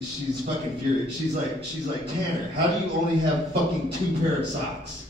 she's fucking furious. She's like, she's like, Tanner, how do you only have fucking two pair of socks?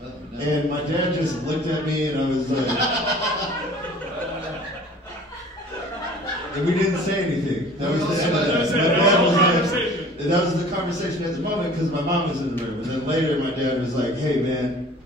And my dad just looked at me and I was like, and we didn't say anything. That was the end of that. My dad was like, that was the conversation at the moment because my mom was in the room. And then later my dad was like, hey man,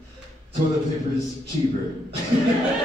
toilet paper is cheaper.